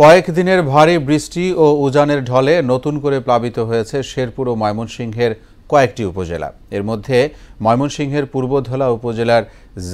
কয়েকদিনের ভারী বৃষ্টি ও উজানের ঢলে নতুন করে প্লাবিত হয়েছে শেরপুর ও ময়মনসিংহের কয়েকটি উপজেলা। এর মধ্যে ময়মনসিংহের পূর্বধলা উপজেলার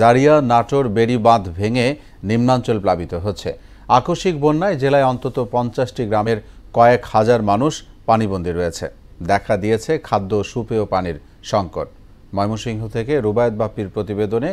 জারিয়া, নাটোর বেড়ি বাঁধ ভেঙে নিম্নাঞ্চল প্লাবিত হচ্ছে। আকস্মিক বন্যায় জেলায় অন্তত পঞ্চাশটি গ্রামের কয়েক হাজার মানুষ পানিবন্দী রয়েছে। দেখা দিয়েছে খাদ্য সুপেয় পানির সংকট। ময়মনসিংহ থেকে রুবায়ত বাপ্পির প্রতিবেদনে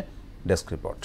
ডেস্ক রিপোর্ট।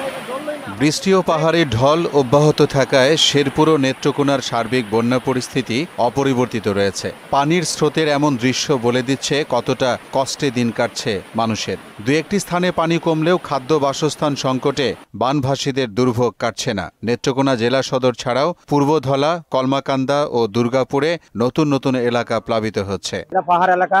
বৃষ্টি ও পাহাড়ের ঢল অব্যাহত থাকায় শেরপুর ও নেত্রকোনার সার্বিক বন্যা পরিস্থিতি অপরিবর্তিত রয়েছে। পানির স্রোতের এমন দৃশ্য বলে দিচ্ছে কতটা কষ্টে দিন কাটছে মানুষের। দু একটি স্থানে পানি কমলেও খাদ্য বাসস্থান সংকটে বানভাসীদের দুর্ভোগ কাটছে না। নেত্রকোনা জেলা সদর ছাড়াও পূর্বধলা, কলমাকান্দা ও দুর্গাপুরে নতুন নতুন এলাকা প্লাবিত হচ্ছে। পাহাড় এলাকা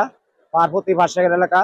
পার্বতী পাশের এলাকা।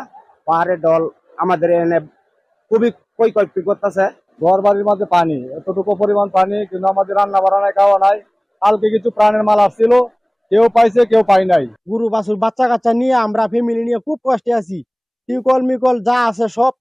পাহাড়ের ডল আমাদের এনে খুবই কই করতেছে। ঘর বাড়ির মাঝে পানি এতটুকু পরিমাণ পানি কিন্তু আমাদের রান্না বাড়া নাই খাওয়া নাই। কালকে কিছু প্রাণের মাল আসছিল কেউ পাইছে কেউ পাই নাই। গরু বাসুর বাচ্চা কাচ্চা নিয়ে আমরা ফ্যামিলি নিয়ে খুব কষ্টে আছি। টিউকল মিকল যা আছে সব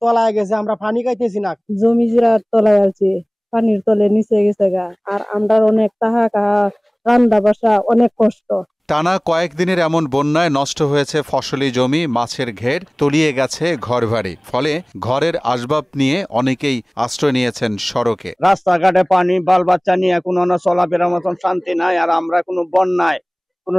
তলায় গেছে আমরা পানি খাইতেছি না। জমি জিরার তলায় আছে পানির তলে নিচে গেছে গা। আর আমরা অনেক তাহা কাহা রান্না বাসা অনেক কষ্ট। টানা কয়েকদিনের এমন বন্যায় নষ্ট হয়েছে ফসলি জমি, মাছের ঘের, তলিয়ে গেছে ঘরবাড়ি। ফলে ঘরের আসবাব নিয়ে অনেকেই আশ্রয় নিয়েছেন সড়কে। রাস্তাঘাটে পানি বাল বাচ্চা নিয়ে কোনো চলাফেরার মতন শান্তি নাই আর আমরা কোনো বন্যায় কোনো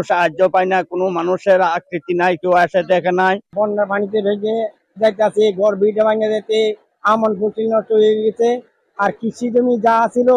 সাহায্য পাই না, কোনো মানুষের আকৃতি নাই, কেউ এসে দেখে নাই। বন্যার পানিতে ভেঙে দেখতেছি, ঘর ভিটে ভাঙে যেতে, আমন ফসল নষ্ট হয়ে গেছে। আর কৃষি জমি যা ছিল,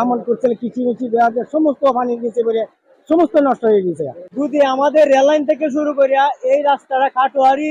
আমন করছিল কৃষি মিছি সমস্ত পানি নিচে পড়ে সমস্ত নষ্ট হয়ে গেছে। যদি আমাদের রেল লাইন থেকে শুরু করিয়া এই রাস্তাটা কাটোয়ারি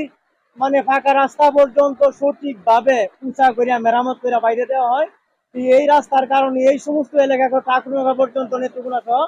মানে ফাঁকা রাস্তা পর্যন্ত সঠিক ভাবে উঁচা করিয়া মেরামত করে বাইরে দেওয়া হয় এই রাস্তার কারণে এই সমস্ত এলাকা ঠাকুরনগর পর্যন্ত নেত্রকোনা সহ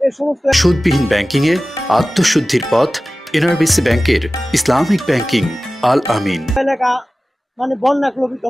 এই সমস্ত সুদবিহীন ব্যাংকিং ব্যাংকিংয়ের আত্মশুদ্ধির পথ এনআরবিসি ব্যাংকের ইসলামিক ব্যাংকিং আল আমিন। এলাকা মানে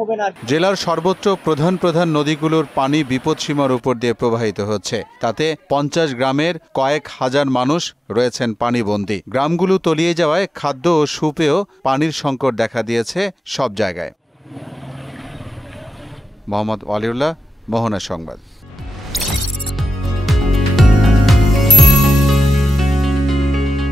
হবে না জেলার সর্বত্র প্রধান প্রধান নদীগুলোর পানি বিপদসীমার উপর দিয়ে প্রবাহিত হচ্ছে। তাতে পঞ্চাশ গ্রামের কয়েক হাজার মানুষ রয়েছেন পানিবন্দী। গ্রামগুলো তলিয়ে যাওয়ায় খাদ্য ও সুপেও পানির সংকট দেখা দিয়েছে সব জায়গায়। মোহাম্মদ ওয়ালিউল্লাহ, মোহনা সংবাদ।